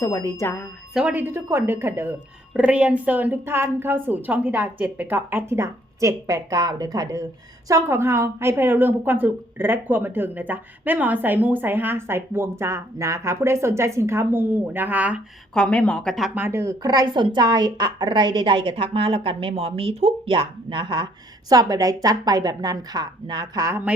สวัสดีจ้า สวัสดีทุกๆคนเด้อค่ะเด้อเรียนเซิญทุกท่านเข้าสู่ช่องธิดา7 8 9แอดธิดา789เด้อค่ะเด้อช่องของเฮาให้เพลเราเรื่องผู้ความสุขและความบันเทิงนะจ๊ะแม่หมอใส่มูใส่ห้าใส่ปวงจ้านะคะ ผู้ใดสนใจสินค้ามูนะคะ ของแม่หมอกระทักมาเด้อใครสนใจอะไรใด ๆกระทักมาแล้วกันแม่หมอมีทุกอย่างนะคะ สอบแบบใดจัดไปแบบนั้นค่ะนะคะ ไม่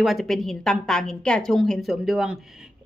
ว่าจะเป็นหินต่างๆ หินแก้ชงหินสวมดวง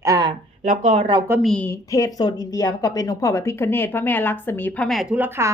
อ่าแล้วก็เราก็มีเทพโซนอินเดียก็เป็นหลวงพ่อแบบพิคเนตพระแม่ลักษมีพระแม่ทุลคา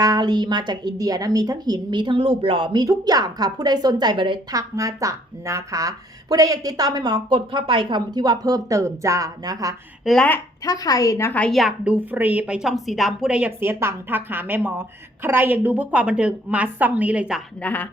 กาลีมาจากอินเดียนะมีทั้งหินมีทั้งรูปหล่อมีทุกอย่างค่ะ ผู้ใดสนใจไปเลยทักมาจ้ะนะคะ ผู้ใดอยากติดต่อแม่หมอกดเข้าไปคำที่ว่าเพิ่มเติมจ้านะคะ และถ้าใครนะคะอยากดูฟรีไปช่องสีดำผู้ใดอยากเสียตังค์ทักหาแม่หมอ ใครอยากดูเพื่อความบันเทิงมาซ่องนี้เลยจ้ะนะคะ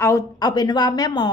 เอาเอาเป็นว่าแม่หมอ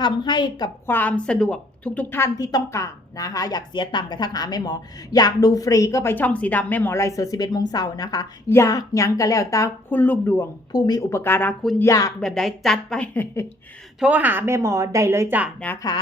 ทำให้กับความสะดวก ทุกๆทท่านที่ต้องการนะคะ อยากเสียตังค์กับทักหาแม่หมอ อยากดูฟรีก็ไปช่องสีดำแม่หมอไลฟ์สดสิบเอ็ดโมงเช้านะคะ อยากยังกันแล้วตาคุณลูกดวง ผู้มีอุปการะคุณอยากแบบใดจัดไป โทรหาแม่หมอได้เลยจ้ะนะคะ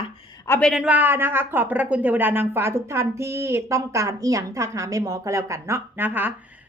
เอาเป็นนั้นว่านะคะ ขอบพระคุณเทวดานางฟ้าทุกท่านที่ต้องการอีหยังทักหาแม่หมอก็แล้วกันเนาะนะคะ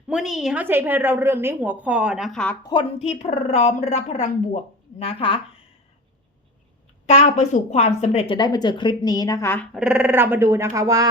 มื้อนี้เฮาใช้เพลเราเรื่องในหัวข้อนะคะ คนที่พร้อมรับพลังบวกนะคะ ก้าวไปสู่ความสำเร็จจะได้มาเจอคลิปนี้นะคะ เรามาดูนะคะว่า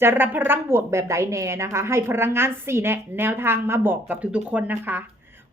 จะรับพลังบวกแบบใดแน่นะคะ ให้พลังงานสี่แนแนวทางมาบอกกับทุกๆคนนะคะ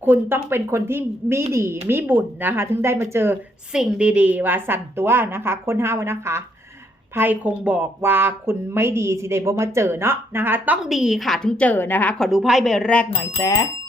คุณต้องเป็นคนที่มีดีมีบุญนะคะ ถึงได้มาเจอสิ่งดีๆ ว่าสั่นตัวนะคะ คนห้าวนะคะไพ่คงบอกว่าคุณไม่ดีสิได้บ่มาเจอเนาะนะคะ ต้องดีค่ะถึงเจอนะคะ ขอดูไพ่ใบแรกหน่อยแซะ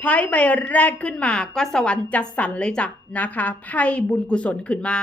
ไพ่ใบแรกขึ้นมาก็สวรรค์จัดสรรเลยจ้ะนะคะไพ่บุญกุศลขึ้นมา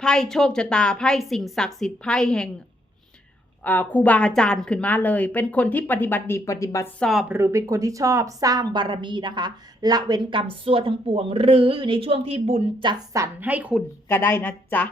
ไพ่โชคชะตาไพ่สิ่งศักดิ์สิทธิ์ไพ่แห่งครูบาอาจารย์ขึ้นมาเลย เป็นคนที่ปฏิบัติดีปฏิบัติชอบ หรือเป็นคนที่ชอบสร้างบารมีนะคะ ละเว้นกรรมซัวทั้งปวง หรืออยู่ในช่วงที่บุญจัดสรรให้คุณก็ได้นะจ๊ะ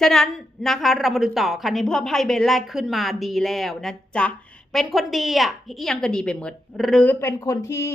ฉะนั้นนะคะเรามาดูต่อค่ะในเพื่อไพ่เบแรกขึ้นมาดีแล้วนะจ๊ะ เป็นคนดีอะอียังก็ดีไปหมดหรือเป็นคนที่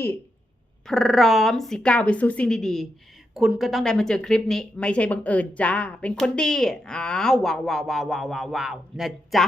พร้อมสิก้าวไปสู้สิ่งดีๆ คุณก็ต้องได้มาเจอคลิปนี้ ไม่ใช่บังเอิญจ้า เป็นคนดี อ้าวว้าวว้าวว้าวว้าวว้าววาวนะจ๊ะ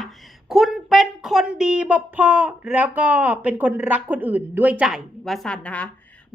คุณเป็นคนดีบ่พอ แล้วก็เป็นคนรักคนอื่นด้วยใจว่าสั้นนะคะ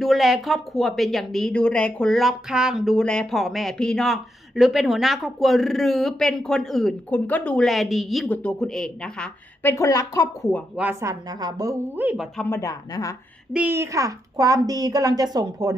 ดูแลครอบครัวเป็นอย่างดี ดูแลคนรอบข้าง ดูแลพ่อแม่พี่น้อง หรือเป็นหัวหน้าครอบครัวหรือเป็นคนอื่น คุณก็ดูแลดียิ่งกว่าตัวคุณเองนะคะ เป็นคนรักครอบครัววาสันนะคะเบ้ยบ่ธรรมดานะคะ ดีค่ะ ความดีกำลังจะส่งผล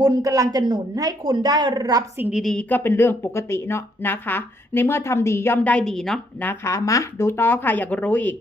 บุญกำลังจะหนุนให้คุณได้รับสิ่งดีๆ ก็เป็นเรื่องปกติเนาะนะคะ ในเมื่อทำดีย่อมได้ดีเนาะนะคะมาดูต่อค่ะอยากรู้อีก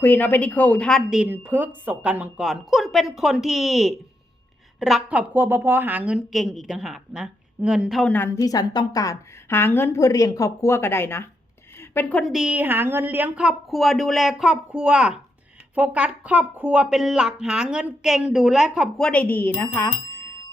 Queen of Pentacles ธาตุดินพฤกษ์ศกกันมังกร คุณเป็นคนที่ รักครอบครัวบ่พอหาเงินเก่งอีกต่างหากนะเงินเท่านั้นที่ฉันต้องการ หาเงินเพื่อเลี้ยงครอบครัวก็ได้นะ เป็นคนดีหาเงินเลี้ยงครอบครัว ดูแลครอบครัว โฟกัสครอบครัวเป็นหลักหาเงินเก่งดูแลครอบครัวได้ดีนะคะ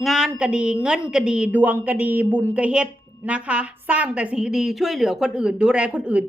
งานก็ดีเงินก็ดีดวงก็ดีบุญก็เฮ็ดนะคะ สร้างแต่สิ่งดีช่วยเหลือคนอื่น ดูแลคนอื่น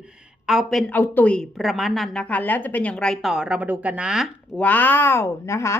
เอาเป็นเอาตุยประมาณนั้นนะคะ แล้วจะเป็นอย่างไรต่อเรามาดูกันนะ ว้าวนะคะ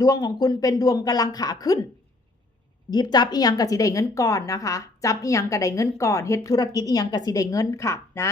ดวงของคุณเป็นดวงกำลังขาขึ้นหยิบจับอีหยังกับสิได้เงินก่อนนะคะ จับอีหยังกับได้เงินก่อนเฮ็ดธุรกิจอีหยังกับสิได้เงินค่ะนะ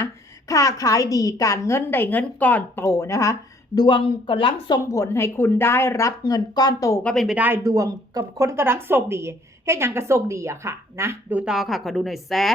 ค้าขายดีการเงินได้เงินก้อนโตนะคะ ดวงกำลังส่งผลให้คุณได้รับเงินก้อนโตก็เป็นไปได้ดวงกับคนกำลังโชคดีเฮ็ดยังก็โชคดีอะค่ะนะดูต่อค่ะขอดูหน่อยแซะ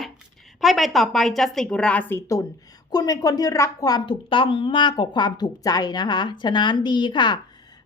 ไพ่ใบต่อไปจัสติกราศีตุลคุณเป็นคนที่รักความถูกต้องมากกว่าความถูกใจนะคะ ฉะนั้นดีค่ะ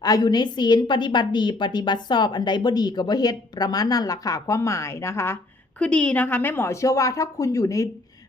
อาอยู่ในศีลปฏิบัติดี ปฏิบัติชอบอันใดบ่ดีกับบ่เฮ็ดประมาณนั้นล่ะค่ะความหมายนะคะ คือดีนะคะแม่หมอเชื่อว่าถ้าคุณอยู่ใน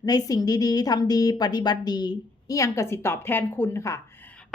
ในสิ่งดีๆทำดีปฏิบัติดีอียังก็สิตอบแทนคุณค่ะ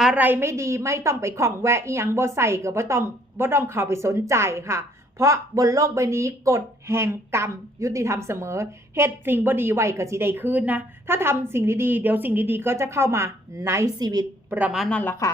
อะไรไม่ดีไม่ต้องไปของแวะอียังบ่ใส่ก็บ่ต้องบ่ต้องเข้าไปสนใจค่ะ เพราะบนโลกใบนี้กฎแห่งกรรม ยุติธรรมเสมอเฮ็ดสิ่งบ่ดีไว้ก็สิได้คืนนะ ถ้าทำสิ่งดีๆเดี๋ยวสิ่งดีๆก็จะเข้ามาในชีวิตประมาณนั้นละค่ะ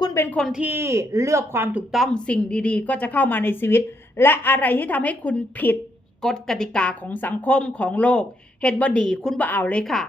คุณเป็นคนที่เลือกความถูกต้องสิ่งดีๆ ก็จะเข้ามาในชีวิต และอะไรที่ทำให้คุณผิดกฎกติกาของสังคมของโลกเฮ็ดบ่ดีคุณบ่เอาเลยค่ะ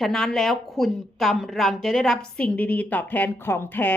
ฉะนั้นแล้วคุณกำลังจะได้รับสิ่งดีๆ ตอบแทนของแท้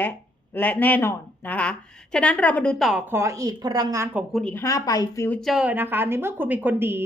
และแน่นอนนะคะ ฉะนั้นเรามาดูต่อขออีกพลังงานของคุณอีก 5 ไปฟิวเจอร์นะคะ ในเมื่อคุณเป็นคนดี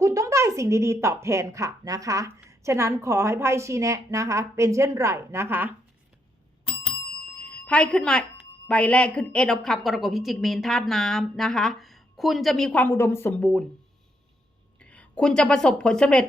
คุณต้องได้สิ่งดีๆ ตอบแทนค่ะนะคะ ฉะนั้นขอให้ไพ่ชี้แนะนะคะ เป็นเช่นไรนะคะ พ่ขึ้นมาใบแรกขึ้นเอ็ดออฟคัพกรกฎพิจิกมีนธาตุน้ำนะคะ คุณจะมีความอุดมสมบูรณ์ คุณจะประสบผลสำเร็จ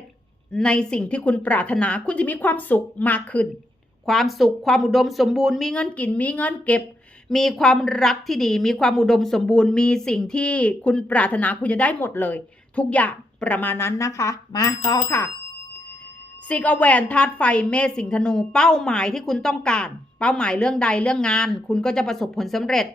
ในสิ่งที่คุณปรารถนา คุณจะมีความสุขมากขึ้น ความสุขความอุดมสมบูรณ์ มีเงินกิน มีเงินเก็บ มีความรักที่ดี มีความอุดมสมบูรณ์ มีสิ่งที่คุณปรารถนาคุณจะได้หมดเลย ทุกอย่างประมาณนั้นนะคะ มาต่อค่ะ ซิกอแวนธาตุไฟเมษสิงธนู เป้าหมายที่คุณต้องการ เป้าหมายเรื่องใดเรื่องงาน คุณก็จะประสบผลสำเร็จ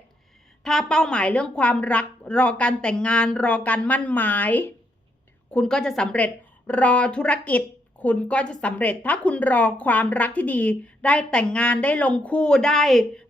ถ้าเป้าหมายเรื่องความรัก รอการแต่งงาน รอการมั่นหมาย คุณก็จะสำเร็จรอธุรกิจ คุณก็จะสำเร็จ ถ้าคุณรอความรักที่ดี ได้แต่งงานได้ลงคู่ได้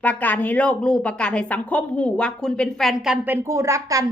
ประกาศให้โลกรู้ประกาศให้สังคมหูว่าคุณเป็นแฟนกันเป็นคู่รักกัน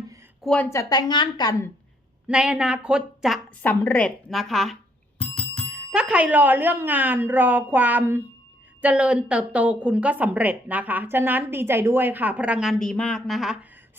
ควรจะแต่งงานกัน ในอนาคตจะสำเร็จนะคะ ถ้าใครรอเรื่องงานรอความเจริญเติบโตคุณก็สำเร็จนะคะ ฉะนั้นดีใจด้วยค่ะ พลังงานดีมากนะคะ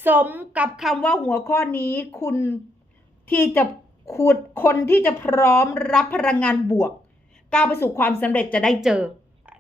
สมกับคำว่าหัวข้อนี้คุณที่จะขุดคนที่จะพร้อมรับพลังงานบวกก้าวไปสู่ความสำเร็จจะได้เจอ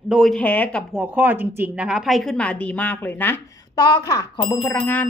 โดยแท้กับหัวข้อจริง ๆ นะคะไพ่ขึ้นมาดีมากเลยนะ ต่อค่ะ ขอเบิ่งพลังงาน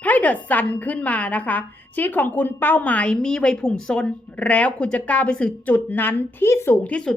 ไพ่เดอะซันขึ้นมานะคะ ชีวิตของคุณเป้าหมายมีไว้พุ่งซน แล้วคุณจะก้าวไปสู่จุดนั้นที่สูงที่สุด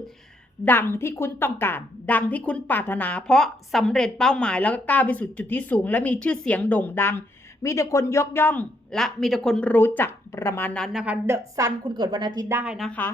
ดังที่คุณต้องการ ดังที่คุณปรารถนา เพราะสำเร็จเป้าหมายแล้วก็ก้าวไปสู่จุดที่สูง และมีชื่อเสียงโด่งดัง มีแต่คนยกย่อง และมีแต่คนรู้จักประมาณนั้นนะคะเดอะซันคุณเกิดวันอาทิตย์ได้นะคะ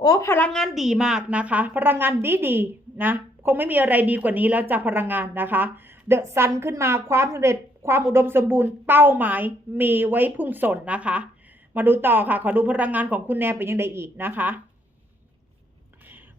โอ้พลังงานดีมากนะคะ พลังงานดีดีนะ คงไม่มีอะไรดีกว่านี้แล้วจะพลังงานนะคะเดอะซันขึ้นมาความสำเร็จความอุดมสมบูรณ์เป้าหมายมีไว้พุ่งสนนะคะ มาดูต่อค่ะ ขอดูพลังงานของคุณแนนเป็นยังไงอีกนะคะ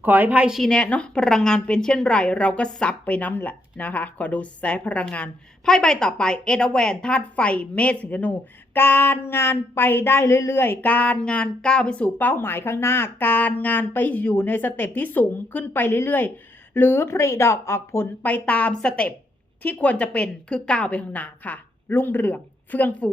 ขอให้ไพ่ชี้แนะเนาะพลังงานเป็นเช่นไร เราก็ซับไปน้ำแหละนะคะ ขอดูแสพลังงานไพ่ใบต่อไปเอ็ดแวนธาตุไฟเมษสิงห์นู การงานไปได้เรื่อยๆ การงานก้าวไปสู่เป้าหมายข้างหน้า การงานไปอยู่ในสเต็ปที่สูงขึ้นไปเรื่อยๆ หรือผลิดอกออกผลไปตามสเต็ปที่ควรจะเป็นคือก้าวไปข้างหน้าค่ะ รุ่งเรืองเฟื่องฟู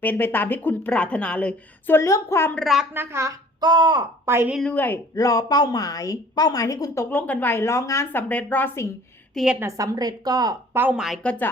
เป็นไปตามที่คุณปรารถนาเลย ส่วนเรื่องความรักนะคะ ก็ไปเรื่อยๆ รอเป้าหมาย เป้าหมายที่คุณตกลงกันไว้รองานสำเร็จรอสิ่งที่เฮ็ดนะสำเร็จก็เป้าหมายก็จะ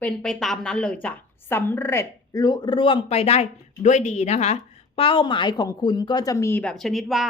เป็นไปตามนั้นเลยจ้ะสำเร็จลุร่วงไปได้ด้วยดีนะคะ เป้าหมายของคุณก็จะมีแบบชนิดว่า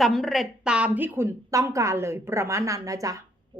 สำเร็จตามที่คุณต้องการเลยประมาณนั้นนะจ๊ะ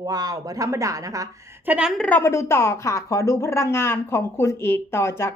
ว้าวบ่ธรรมดานะคะ ฉะนั้นเรามาดูต่อค่ะ ขอดูพลังงานของคุณอีกต่อจาก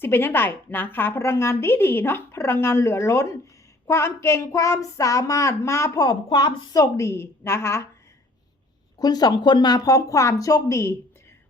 สิเป็นยังไงนะคะ พลังงานดีๆเนาะพลังงานเหลือล้น ความเก่งความสามารถมาพร้อมความโชคดีนะคะ คุณสองคนมาพร้อมความโชคดี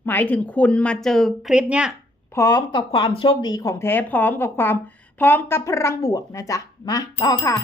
หมายถึงคุณมาเจอคลิปเนี้ยพร้อมกับความโชคดีของแท้พร้อมกับความ พร้อมกับพลังบวกนะจ๊ะ มาต่อค่ะ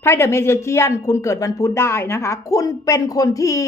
ไพ่เดอะเมจิเชียนคุณเกิดวันพุธได้นะคะ คุณเป็นคนที่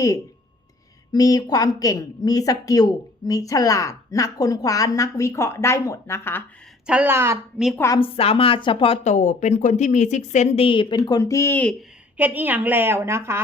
มีความเก่ง มีสกิล มีฉลาด นักค้นคว้า นักวิเคราะห์ได้หมดนะคะ ฉลาด มีความสามารถเฉพาะตัว เป็นคนที่มีซิกเซนดี เป็นคนที่เฮ็ดอีหยังแล้วนะคะ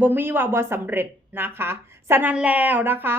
บ่มีว่าบ่สำเร็จนะคะ ฉะนั้นแล้วนะคะ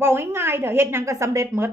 บอกง่ายๆเถอะเฮ็ดหยังก็สำเร็จหมด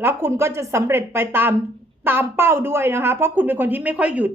แล้วคุณก็จะสำเร็จไปตามตามเป้าด้วยนะคะ เพราะคุณเป็นคนที่ไม่ค่อยหยุด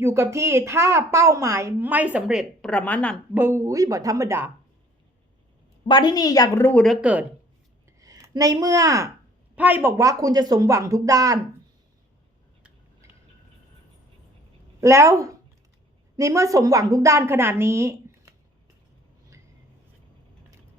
อยู่กับที่ถ้าเป้าหมายไม่สำเร็จประมาณนั้นบุ้ยบ่ธรรมดาบาที่นี่อยากรู้เหลือเกินในเมื่อไพ่บอกว่าคุณจะสมหวังทุกด้าน แล้วในเมื่อสมหวังทุกด้านขนาดนี้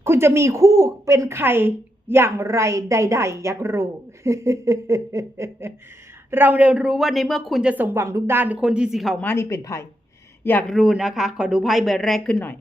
คุณจะมีคู่เป็นใคร อย่างไรใด ๆ อยากรู้ เราเรียนรู้ว่าในเมื่อคุณจะสมหวังทุกด้านคนที่สีขาวมานี่เป็นใครอยากรู้นะคะ ขอดูไพ่ใบแรกขึ้นหน่อย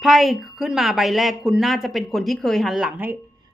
ไพ่ขึ้นมาใบแรกคุณน่าจะเป็นคนที่เคยหันหลังให้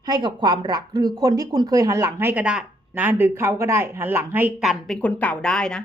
ให้กับความรัก หรือคนที่คุณเคยหันหลังให้ก็ได้ นะหรือเขาก็ได้ หันหลังให้กันเป็นคนเก่าได้นะ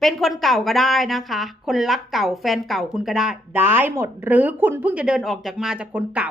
เป็นคนเก่าก็ได้นะคะ คนรักเก่าแฟนเก่าคุณก็ได้ ได้หมด หรือคุณเพิ่งจะเดินออกจากมาจากคนเก่า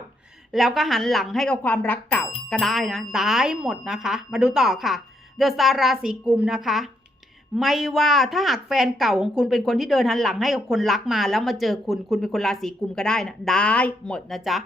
แล้วก็หันหลังให้กับความรักเก่าก็ได้นะ ได้หมดนะคะ มาดูต่อค่ะเดอะซาราศีกุมนะคะ ไม่ว่าถ้าหากแฟนเก่าของคุณเป็นคนที่เดินหันหลังให้กับคนรักมา แล้วมาเจอคุณคุณเป็นคนราศีกุมก็ได้นะได้หมดนะจ๊ะ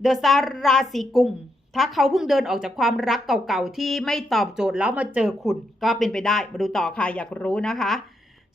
เดอะซาราศีกุมถ้าเขาเพิ่งเดินออกจากความรักเก่าๆที่ไม่ตอบโจทย์แล้วมาเจอคุณก็เป็นไปได้มาดูต่อค่ะอยากรู้นะคะ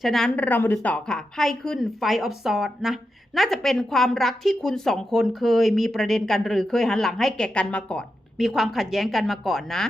ฉะนั้นเรามาดูต่อค่ะไพ่ขึ้นไฟออฟซอดนะ น่าจะเป็นความรักที่คุณสองคนเคยมีประเด็นกันหรือเคยหันหลังให้แก่กันมาก่อน มีความขัดแย้งกันมาก่อนนะ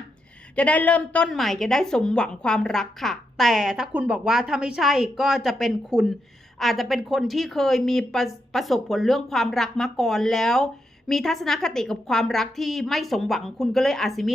จะได้เริ่มต้นใหม่จะได้สมหวังความรักค่ะ แต่ถ้าคุณบอกว่าถ้าไม่ใช่ก็จะเป็นคุณ อาจจะเป็นคนที่เคยมีประประสบผลเรื่องความรักมาก่อนแล้ว มีทัศนคติกับความรักที่ไม่สมหวังคุณก็เลยอาจจะมี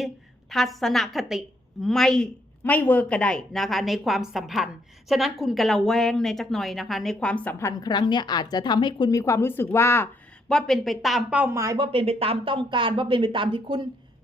ทัศนคติไม่ ไม่เวิร์กก็ได้นะคะ ในความสัมพันธ์ ฉะนั้นคุณกระแวงในจักหน่อยนะคะ ในความสัมพันธ์ครั้งนี้อาจจะทำให้คุณมีความรู้สึกว่า ว่าเป็นไปตามเป้าหมาย ว่าเป็นไปตามต้องการ ว่าเป็นไปตามที่คุณ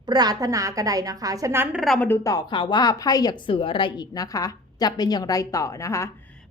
ปรารถนาก็ได้นะคะ ฉะนั้นเรามาดูต่อค่ะว่าไพ่อยากเสืออะไรอีกนะคะ จะเป็นอย่างไรต่อนะคะ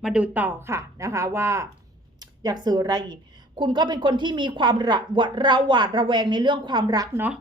มาดูต่อค่ะนะคะว่าอยากเสืออะไรอีก คุณก็เป็นคนที่มีความระหวาดระหวาดระแวงในเรื่องความรักเนาะ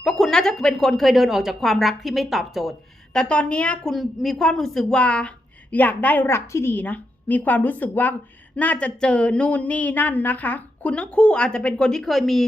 เพราะคุณน่าจะเป็นคนเคยเดินออกจากความรักที่ไม่ตอบโจทย์ แต่ตอนนี้คุณมีความรู้สึกว่าอยากได้รักที่ดีนะ มีความรู้สึกว่าน่าจะเจอนู่นนี่นั่นนะคะ คุณทั้งคู่อาจจะเป็นคนที่เคยมี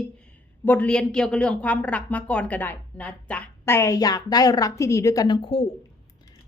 บทเรียนเกี่ยวกับเรื่องความรักมาก่อนก็ได้นะจ๊ะ แต่อยากได้รักที่ดีด้วยกันทั้งคู่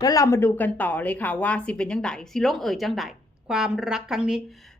แล้วเรามาดูกันต่อเลยค่ะว่าสิเป็นยังไงสิลงเอ่ยจังไดความรักครั้งนี้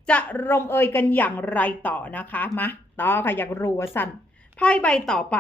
จะลงเอยกันอย่างไรต่อนะคะ มา ต่อค่ะอยากรู้ว่าสั้นไพ่ใบต่อไป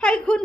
ไพ่ขึ้น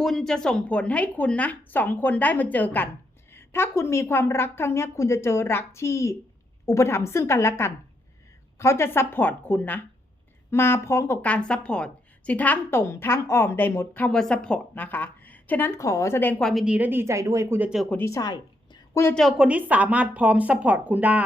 บุญจะส่งผลให้คุณนะสองคนได้มาเจอกัน ถ้าคุณมีความรักครั้งนี้คุณจะเจอรักที่อุปถัมภ์ซึ่งกันและกัน เขาจะซัพพอร์ตคุณนะ มาพร้อมกับการซัพพอร์ตสิทั้งตรงทั้งอ้อมได้หมดคำว่าซัพพอร์ตนะคะ ฉะนั้นขอแสดงความยินดีและดีใจด้วย คุณจะเจอคนที่ใช่ คุณจะเจอคนที่สามารถพร้อมซัพพอร์ตคุณได้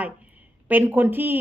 เป็นคนที่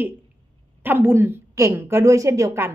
ทำบุญเก่งก็ด้วยเช่นเดียวกัน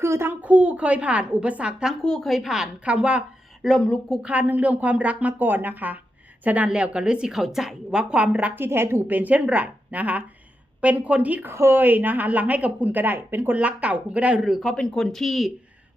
คือทั้งคู่เคยผ่านอุปสรรค ทั้งคู่เคยผ่านคำว่าลมลุกคุกคานเรื่องความรักมาก่อนนะคะฉะนั้นแล้วก็เลยสิเข้าใจว่าความรักที่แท้ถูกเป็นเช่นไรนะคะ เป็นคนที่เคยนะคะหลังให้กับคุณก็ได้ เป็นคนรักเก่าคุณก็ได้ หรือเขาเป็นคนที่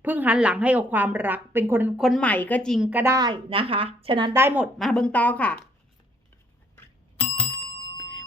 เพิ่งหันหลังให้กับความรัก เป็นคนคนใหม่ก็จริงก็ได้นะคะ ฉะนั้นได้หมดมาเบิ่งต่อค่ะ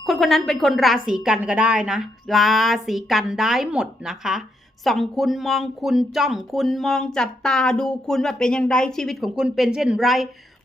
คนคนนั้นเป็นคนราศีกันก็ได้นะ ราศีกันได้หมดนะคะ ส่องคุณมองคุณจ้องคุณมองจับตาดูคุณว่าเป็นอย่างไรชีวิตของคุณเป็นเช่นไร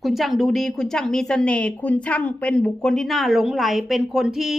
คุณช่างดูดี คุณช่างมีเสน่ห์คุณช่างเป็นบุคคลที่น่าหลงไหล เป็นคนที่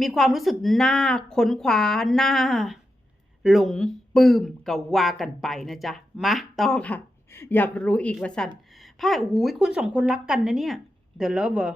มีความรู้สึกน่าค้นคว้าน่าหลงปลื้มก็ว่ากันไปนะจ๊ะมาต่อค่ะ อยากรู้อีกว่าสันไพ่โอ้โหคุณสองคนรักกันนะเนี่ย The Lover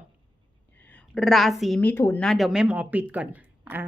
ราศีมิถุนนะ เดี๋ยวแม่หมอปิดก่อน อะ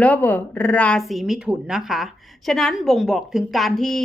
Lover ราศีมิถุนนะคะ ฉะนั้นบ่งบอกถึงการที่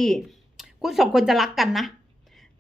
คุณสองคนจะรักกันนะ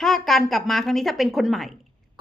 ถ้าการกลับมาครั้งนี้ถ้าเป็นคนใหม่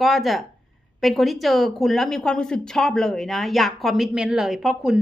ก็จะเป็นคนที่เจอคุณแล้วมีความรู้สึกชอบเลยนะ อยากคอมมิชเมนต์เลย เพราะคุณ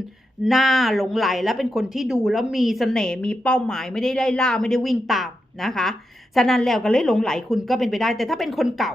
หน้าหลงไหลและเป็นคนที่ดูแล้วมีเสน่ห์มีเป้าหมายไม่ได้ไล่ล่าไม่ได้วิ่งตามนะคะฉะนั้นแล้วก็เลยหลงไหลคุณก็เป็นไปได้ แต่ถ้าเป็นคนเก่า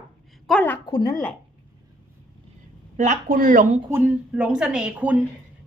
ก็รักคุณนั่นแหละ รักคุณหลงคุณหลงเสน่ห์คุณ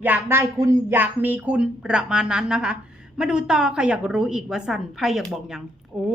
อยากได้คุณอยากมีคุณประมาณนั้นนะคะ มาดูต่อค่ะอยากรู้อีกว่าสันไพ่อยากบอกยังโอ้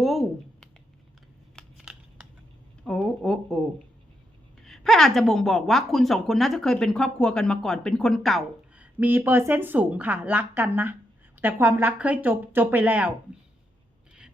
โอ้โอ้โอ้ไพ่อาจจะบ่งบอกว่าคุณสองคนน่าจะเคยเป็นครอบครัวกันมาก่อนเป็นคนเก่า มีเปอร์เซ็นต์สูงค่ะ รักกันนะ แต่ความรักเคยจบจบไปแล้ว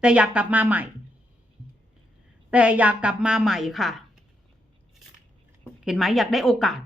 แต่อยากกลับมาใหม่ แต่อยากกลับมาใหม่ค่ะ เห็นไหมอยากได้โอกาส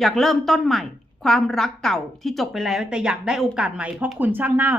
อยากเริ่มต้นใหม่ ความรักเก่าที่จบไปแล้ว แต่อยากได้โอกาสใหม่เพราะคุณช่างหน้า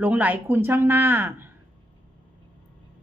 หลงไหลคุณช่างหน้า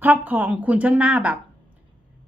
ครอบครองคุณช่างหน้าแบบ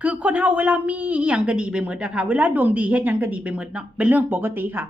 คือคนเฮาเวลามีอย่างก็ดีไปหมดอะคะเวลาดวงดีเฮ็ดยังก็ดีไปหมดเนาะเป็นเรื่องปกติค่ะ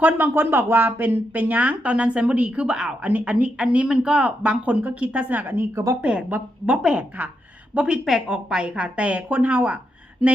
คนบางคนบอกว่าเป็นเป็นยังตอนนั้นแซมบดีคือบ่เอาอันนี้อันนี้อันนี้มันก็บางคนก็คิดทัศนะอันนี้ก็บ่แปลกบ่บ่แปลกค่ะบ่ผิดแปลกออกไปค่ะ แต่คนเฮาอะ ใน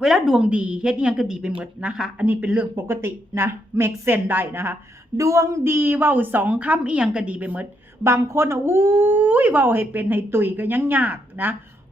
เวลาดวงดีเฮ็ดยังก็ดีไปหมดนะคะ อันนี้เป็นเรื่องปกตินะเมกเซนได้นะคะ ดวงดีเว้าสองคำอีหยังก็ดีไปหมดบางคนอุ้ยเว้าให้เป็นให้ตุยก็ยังยากนะ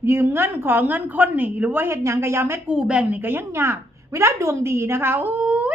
ยืมเงินขอเงินคนนี่หรือว่าเฮ็ดยังก็ยาแม่กูแบ่งนี่ก็ยังยาก เวลาดวงดีนะคะอู้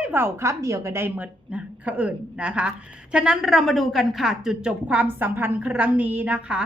เว้าคำเดียวก็ได้หมดนะเขาเอิ่นนะคะ ฉะนั้นเรามาดูกันค่ะจุดจบความสัมพันธ์ครั้งนี้นะคะ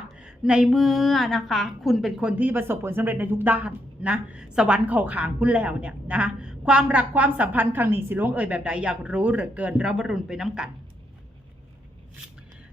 ในเมื่อนะคะ คุณเป็นคนที่ประสบผลสำเร็จในทุกด้านนะสวรรค์เข้าขางคุณแล้วเนี่ยนะคะความรักความสัมพันธ์ครั้งนี้สิลงเอ่ยแบบใดอยากรู้เหลือเกินเราบรุนไปน้ำกัน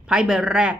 ไพ่ใบแรก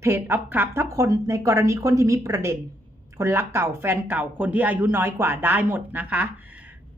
เพจอัพครับถ้าคนในกรณีคนที่มีประเด็น คนรักเก่าแฟนเก่าคนที่อายุน้อยกว่าได้หมดนะคะ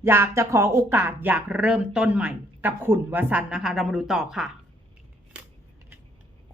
อยากจะขอโอกาสอยากเริ่มต้นใหม่ กับคุณวสันนะคะ เรามาดูต่อค่ะ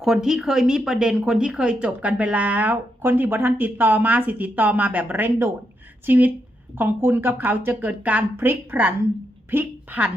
คนที่เคยมีประเด็นคนที่เคยจบกันไปแล้ว คนที่บทันติดต่อมาสิติดต่อมาแบบเร่งโดดชีวิตของคุณกับเขาจะเกิดการพลิกผันพลิกผัน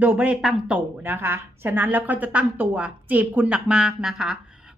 โดยไม่ได้ตั้งโตนะคะ ฉะนั้นแล้วเขาจะตั้งตัว จีบคุณหนักมากนะคะ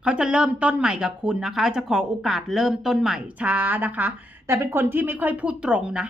เขาจะเริ่มต้นใหม่กับคุณนะคะ จะขอโอกาสเริ่มต้นใหม่ช้านะคะ แต่เป็นคนที่ไม่ค่อยพูดตรงนะ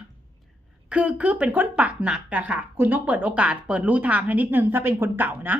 คือคือเป็นคนปากหนักอะค่ะ คุณต้องเปิดโอกาสเปิดรูทางให้นิดนึง ถ้าเป็นคนเก่านะ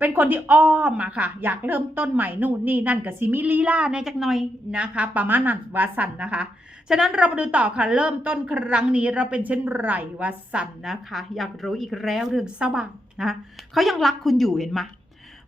เป็นคนที่อ้อมอะค่ะ อยากเริ่มต้นใหม่นู่นนี่นั่นกับซิมิลีล่าในจักหน่อยนะคะ ประมาณนั้นวาสันนะคะ ฉะนั้นเรามาดูต่อค่ะ เริ่มต้นครั้งนี้เราเป็นเช่นไรวาสันนะคะ อยากรู้อีกแล้วเรื่องสว่างนะะเขายังรักคุณอยู่เห็นไหม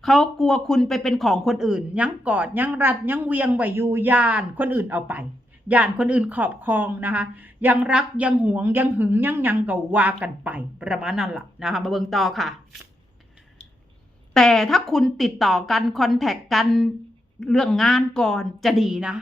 เขากลัวคุณไปเป็นของคนอื่น ยังกอดยังรัดยังเวียงไหวอยูยาน คนอื่นเอาไป ย่านคนอื่นขอบครองนะคะ ยังรักยังหวงยังหึงยังยังก็ว่ากันไปประมาณนั้นแหละนะคะ มาเบิ่งต่อค่ะ แต่ถ้าคุณติดต่อกันคอนแทคกันเรื่องงานก่อนจะดีนะ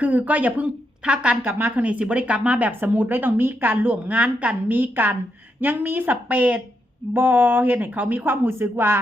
คือก็อย่าเพิ่งถ้าการกลับมาครั้งนี้สิบริกลับมาแบบสมูทเลยต้องมีการร่วมงานกันมีกัน ยังมีสเปซบอเห็นให้เขามีความรู้สึกว่า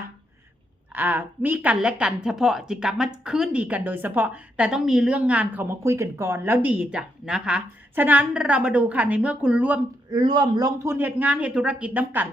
มีกันและกันเฉพาะจิกลับมาคืนดีกันโดยเฉพาะ แต่ต้องมีเรื่องงานเขามาคุยกันก่อนแล้วดีจ้ะนะคะ ฉะนั้นเรามาดูค่ะในเมื่อคุณร่วมร่วมลงทุนเหตุงานเหตุธุรกิจน้ำกัน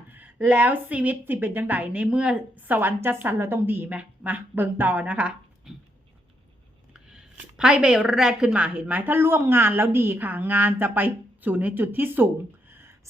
แล้วชีวิตสิเป็นจังไดในเมื่อสวรรค์จัดสรรเราต้องดีไหมมาเบิ่งต่อนะคะไพ่ใบลแรกขึ้นมาเห็นไหมถ้าร่วมงานแล้วดีค่ะ งานจะไปสู่ในจุดที่สูง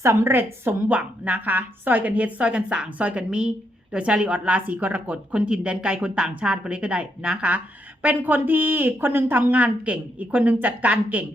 สำเร็จสมหวังนะคะ ซอยกันเฮ็ด ซอยกันสาง ซอยกันมี โดยชาลีออดราศีกรกฎคนถิ่นแดนไกลคนต่างชาติไปเลยก็ได้นะคะ เป็นคนที่คนหนึงทำงานเก่ง อีกคนหนึงจัดการเก่ง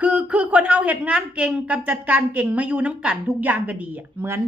คือคือคนเฮาเฮ็ดงานเก่งกับจัดการเก่งมาอยู่น้ำกันทุกอย่างก็ดีอะเหมือน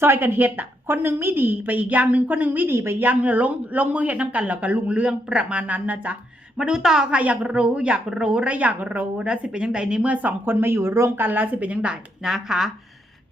ซอยกันเฮ็ดอะ คนหนึงไม่ดีไปอีกอย่างหนึ่งคนหนึงไม่ดีไปอย่างนึงลงลงมือเฮ็ดน้ำกันแล้วก็ลุงเรื่องประมาณนั้นนะจ๊ะมาดูต่อค่ะอยากรู้อยากรู้และอยากรู้แล้วสิเป็นยังไงในเมื่อสองคนมาอยู่ร่วมกันแล้วสิเป็นยังไงนะคะ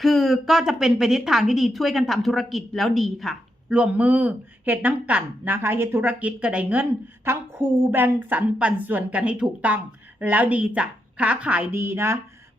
คือก็จะเป็นไปทิศทางที่ดีช่วยกันทำธุรกิจแล้วดีค่ะ รวมมือเฮ็ดน้ำกันนะคะเฮ็ดธุรกิจก็ได้เงิน ทั้งคูแบ่งสรรปันส่วนกันให้ถูกต้อง แล้วดีจ้ะค้าขายดีนะ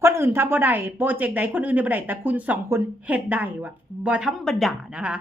คนอื่นทำบ่ได้โปรเจกต์ใดคนอื่นเนี่ยบ่ได้แต่คุณสองคนเฮ็ดได้วะบ่ธรรมดานะคะ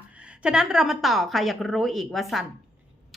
ฉะนั้นเรามาต่อค่ะอยากรู้อีกว่าสัน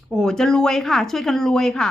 โอ้จะรวยค่ะ ช่วยกันรวยค่ะ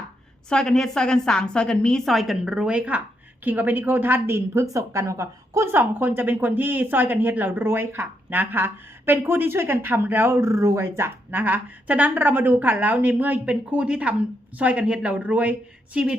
ซอยกันเฮ็ดซอยกันสางซอยกันมีซอยกันรวยค่ะ คิงกับเป็นนิโคธาตุดินพึกศกกันมาก่อนคุณสองคนจะเป็นคนที่ซอยกันเฮ็ดแล้วรวยค่ะนะคะ เป็นคู่ที่ช่วยกันทำแล้วรวยจ้ะนะคะ ฉะนั้นเรามาดูค่ะแล้วในเมื่อเป็นคู่ที่ทำซอยกันเฮ็ดแล้วรวย ชีวิต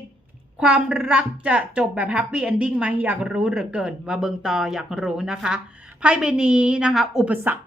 ความรักจะจบแบบแฮปปี้เอนดิ้งไหมอยากรู้เหลือเกินมาเบิงต่ออยากรู้นะคะไพ่ใบนี้นะคะ อุปสรรค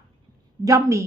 ย่อมมี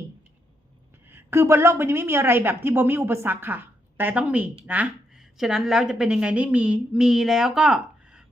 คือบนโลกใบนี้ไม่มีอะไรแบบที่บ่มีอุปสรรคค่ะ แต่ต้องมีนะ ฉะนั้นแล้วจะเป็นยังไงได้มีมีแล้วก็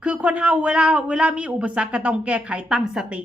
คือคนเฮาเวลาเวลามีอุปสรรคก็ต้องแก้ไขตั้งสติ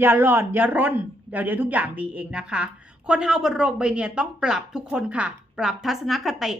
อย่าหลอนอย่าร่นเดี๋ยวเดี๋ยวทุกอย่างดีเองนะคะ คนเฮาบนโลกใบเนี้ยต้องปรับทุกคนค่ะ ปรับทัศนคติ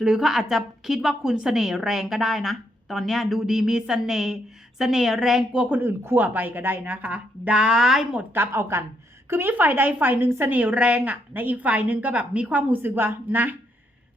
หรือเขาอาจจะคิดว่าคุณเสน่ห์แรงก็ได้นะ ตอนเนี้ยดูดีมีเสน่ห์เสน่ห์แรงกลัวคนอื่นขั่วไปก็ได้นะคะ ได้หมดกับเอากัน คือมีฝ่ายใดฝ่ายหนึ่งเสน่ห์แรงอะ่ะในอีกฝ่ายหนึ่งก็แบบมีความรู้สึกว่านะ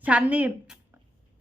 ฉันนี่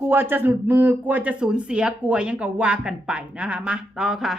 กลัวจะหลุดมือกลัวจะสูญเสียกลัวยังก็ว่ากันไปนะคะมาต่อค่ะ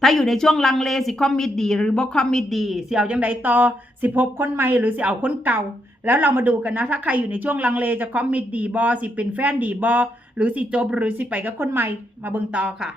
ถ้าอยู่ในช่วงลังเลสิคอมมิดดี หรือบ่คอมมิดดีสิเอาจังใดต่อสิพบคนใหม่หรือสิเอาคนเก่า แล้วเรามาดูกันนะ ถ้าใครอยู่ในช่วงลังเลจะคอมมิดดีบอสิเป็นแฟนดีบอหรือสิจบหรือสิไปกับคนใหม่มาเบิ่งต่อค่ะ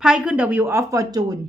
ไพ่ขึ้น The Wheel of Fortune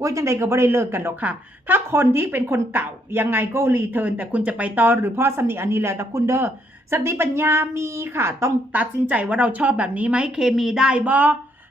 โอ้ยจังใดก็บ่ได้เลิกกันหรอกค่ะ ถ้าคนที่เป็นคนเก่ายังไงก็รีเทิร์นแต่คุณจะไปต่อหรือพ่อสำนีอันนี้แล้วแต่คุณเด้อสติปัญญามีค่ะ ต้องตัดสินใจว่าเราชอบแบบนี้ไหมเคมีได้บอ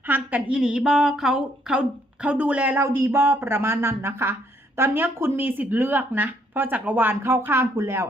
หักกันอีหลีบอเขาเขาเขาดูแลเราดีบอประมาณนั้นนะคะ ตอนนี้คุณมีสิทธิ์เลือกนะเพราะจักรวาลเข้าข้างคุณแล้ว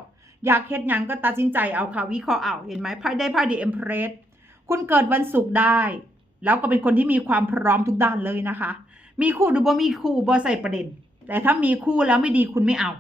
อยากเฮ็ดยังก็ตัดสินใจเอาค่ะวิเคราะห์เอาเห็นไหมไพ่ได้ไพ่ดีเอ็มเพรสคุณเกิดวันศุกร์ได้ แล้วก็เป็นคนที่มีความพร้อมทุกด้านเลยนะคะ มีคู่หรือบ่มีคู่บ่ใส่ประเด็น แต่ถ้ามีคู่แล้วไม่ดีคุณไม่เอา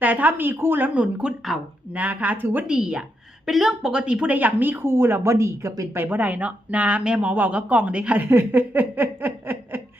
แต่ถ้ามีคู่แล้วหนุนคุณเอานะคะ ถือว่าดีอะ เป็นเรื่องปกติผู้ใดอยากมีคู่แล้วบ่ดีก็เป็นไปบ่ได้เนาะนะแม่หมอเว้าก็กล่องเด้ค่ะ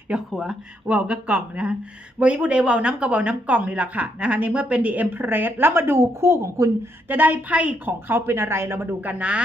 อย่าหัวเว้าก็กล่องนะคะบ่มีผู้ใดเว้าน้ำก็เว้าน้ำกล่องนี่แหละค่ะนะคะ ในเมื่อเป็น The Empress แล้วมาดูคู่ของคุณจะได้ไพ่ของเขาเป็นอะไรเรามาดูกันนะ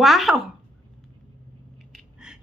ว้าว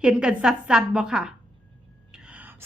เห็นกันสัดๆบ่ค่ะ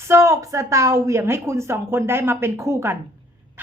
โศกสตาเหวี่ยงให้คุณสองคนได้มาเป็นคู่กัน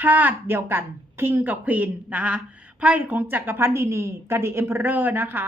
ธาตุเดียวกันคิงกับควีนนะคะไพ่ของจักรพรรดินีกับดีเอ็มเพอเรอร์นะคะ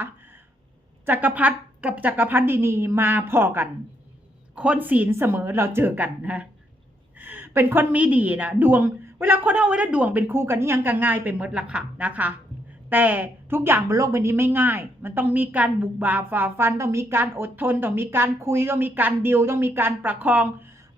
จักรพรรดิกับจักรพรรดินีมาพอกัน คนศีลเสมอเราเจอกันนะเป็นคนมีดีนะดวง เวลาคนเอาเวลาดวงเป็นคู่กันนี่ยังกันง่ายไปหมดละค่ะนะคะ แต่ทุกอย่างบนโลกใบนี้ไม่ง่าย มันต้องมีการบุกบาฝ่าฟัน ต้องมีการอดทน ต้องมีการคุย ต้องมีการดิวต้องมีการประคอง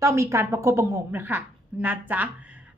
ต้องมีการประคบประงมนะคะนะจ๊ะ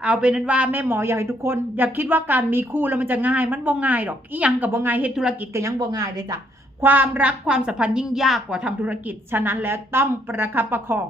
เอาเป็นนั้นว่าแม่หมออยากให้ทุกคน อย่าคิดว่าการมีคู่แล้วมันจะง่าย มันบ่ง่ายหรอกอียังกับบ่ง่ายเฮ็ดธุรกิจก็ยังบ่ง่ายเลยจ้ะความรักความสัมพันธ์ยิ่งยากกว่าทำธุรกิจ ฉะนั้นแล้วต้องประคับประคอง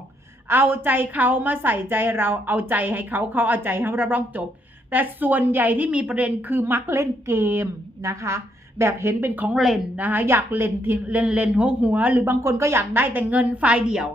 เอาใจเขามาใส่ใจเราเอาใจให้เขาเขาเอาใจให้เราร้องจบ แต่ส่วนใหญ่ที่มีประเด็นคือมักเล่นเกมนะคะ แบบเห็นเป็นของเล่นนะคะ อยากเล่นเล่นเล่นหัวหัว หรือบางคนก็อยากได้แต่เงินไฟล์เดียว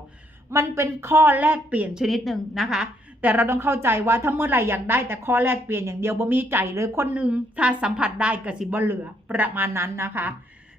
มันเป็นข้อแลกเปลี่ยนชนิดหนึ่งนะคะ แต่เราต้องเข้าใจว่าถ้าเมื่อไหร่อยากได้แต่ข้อแลกเปลี่ยนอย่างเดียวบ่มีใจเลยคนหนึ่งถ้าสัมผัสได้กสิบบ่เหลือประมาณนั้นนะคะ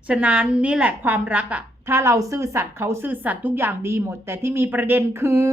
ฉะนั้นนี่แหละความรักอะ่ะ ถ้าเราซื่อสัตย์เขาซื่อสัตย์ทุกอย่างดีหมด แต่ที่มีประเด็นคือ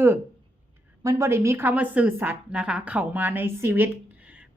มันบ่ได้มีคำว่าซื่อสัตย์นะคะ เข้ามาในชีวิต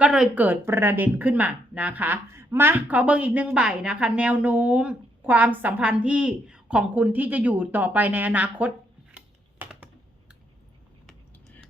ก็เลยเกิดประเด็นขึ้นมานะคะมาขอเบิ่งอีกหนึ่งใบนะคะ แนวโน้มความสัมพันธ์ที่ของคุณที่จะอยู่ต่อไปในอนาคต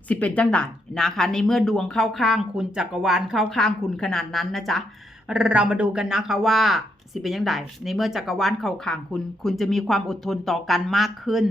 สิเป็นจังไดนะคะ ในเมื่อดวงเข้าข้างคุณจักรวาลเข้าข้างคุณขนาดนั้นนะจ๊ะเรามาดูกันนะคะว่าสิเป็นยังไงในเมื่อจักรวาลเข้าข้างคุณ คุณจะมีความอดทนต่อกันมากขึ้น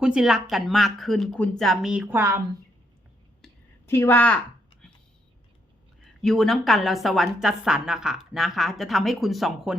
คุณจะรักกันมากขึ้น คุณจะมีความที่ว่า อยู่น้ำกันแล้วสวรรค์จัดสรรนะคะนะคะ จะทำให้คุณสองคน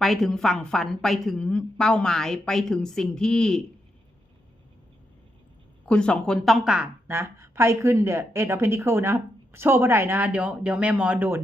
ไปถึงฝั่งฝันไปถึงเป้าหมายไปถึงสิ่งที่ คุณสองคนต้องการนะไพ่ขึ้นเดี๋ยวเอ็ดอ p เพน c ิเคิลนะโชว์บ่ได้นะคะเดี๋ยวเดี๋ยวแม่หมอโดน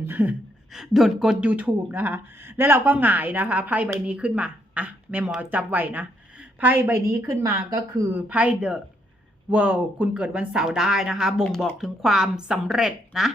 โดนกด YouTube นะคะ แล้วเราก็หงายนะคะไพ่ใบนี้ขึ้นมาอะแม่หมอจับไว้นะไพ่ใบนี้ขึ้นมาก็คือไพ่ The World คุณเกิดวันเสาร์ได้นะคะ บ่งบอกถึงความสำเร็จนะ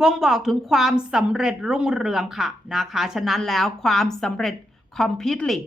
บ่งบอกถึงความสำเร็จรุ่งเรืองค่ะนะคะ ฉะนั้นแล้วความสำเร็จ completely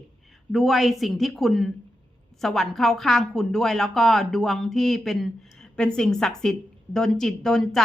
ด้วยสิ่งที่คุณ สวรรค์เข้าข้างคุณด้วย แล้วก็ดวงที่เป็นเป็นสิ่งศักดิ์สิทธิ์ดนจิตดนใจ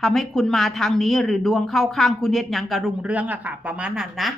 ทำให้คุณมาทางนี้หรือดวงเข้าข้างคุณเฮ็ดยังกระรุงเรื่องอะค่ะ ประมาณนั้นนะ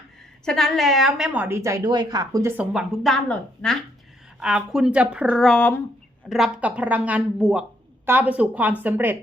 ฉะนั้นแล้วแม่หมอดีใจด้วยค่ะ คุณจะสมหวังทุกด้านเลยนะะคุณจะพร้อมรับกับพลังงานบวกก้าวไปสู่ความสำเร็จ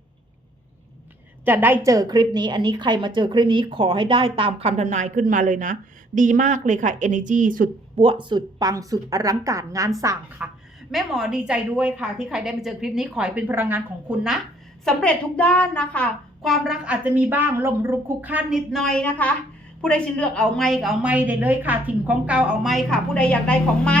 จะได้เจอคลิปนี้ อันนี้ใครมาเจอคลิปนี้ขอให้ได้ตามคำทำนายขึ้นมาเลยนะ ดีมากเลยค่ะ energy สุดปัวสุดปังสุดอลังการงานสั่งค่ะ แม่หมอดีใจด้วยค่ะ ที่ใครได้มาเจอคลิปนี้ขอให้เป็นพลังงานของคุณนะสำเร็จทุกด้านนะคะ ความรักอาจจะมีบ้างลมรุกคุกคันนิดหน่อยนะคะ ผู้ใดจะเลือกเอาไม้ก็เอาไม้ได้เลยค่ะถิ่มของเก่าเอาไม้ค่ะ ผู้ใดอยากได้ของไม้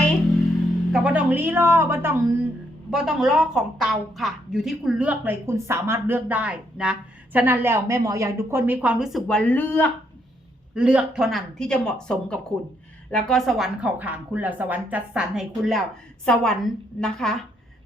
ก็บ่ต้องรีล่อบ่ต้องบ่ต้องล่อของเก่าค่ะ อยู่ที่คุณเลือกเลยคุณสามารถเลือกได้นะ ฉะนั้นแล้วแม่หมออยากให้ทุกคนมีความรู้สึกว่าเลือกเลือกเท่านั้นที่จะเหมาะสมกับคุณ แล้วก็สวรรค์เข้าขางคุณแล้วสวรรค์จัดสรรให้คุณแล้ว สวรรค์นะคะ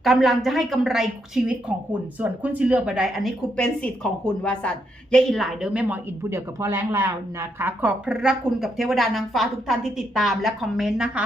กำลังจะให้กำไรชีวิตของคุณ ส่วนคุณที่เลือกไปใดอันนี้คุณเป็นสิทธิ์ของคุณว่าสันอย่าอินหลายเด้อแม่หมออินผู้เดียวกับพ่อแรงแล้วนะคะ ขอบพระคุณกับเทวดานางฟ้าทุกท่านที่ติดตามและคอมเมนต์นะคะ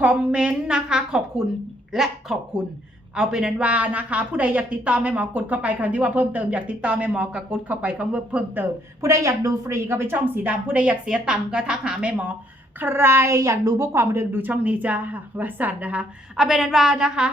คอมเมนต์นะคะ ขอบคุณและขอบคุณ เอาเป็นนั้นว่านะคะ ผู้ใดอยากติดต่อแม่หมอกดเข้าไปคำที่ว่าเพิ่มเติมอยากติดต่อแม่หมอก็กดเข้าไปคำว่าเพิ่มเติม ผู้ใดอยากดูฟรีก็ไปช่องสีดำผู้ใดอยากเสียตังค์ก็ทักหาแม่หมอ ใครอยากดูพวกความบันเทิงดูช่องนี้จ้าวาสันนะคะ เอาเป็นนั้นว่านะคะ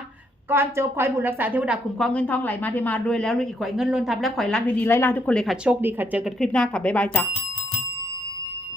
ก่อนจบคอยบุญรักษาเทวดาคุ้มครองเงินทองไหลมาเทมาด้วยแล้วลุยอีกข่อยเงินล้นทับและข่อยรักดีๆไล่ล่าทุกคนเลยค่ะโชคดีค่ะเจอกันคลิปหน้าค่ะบ๊ายบายจ้า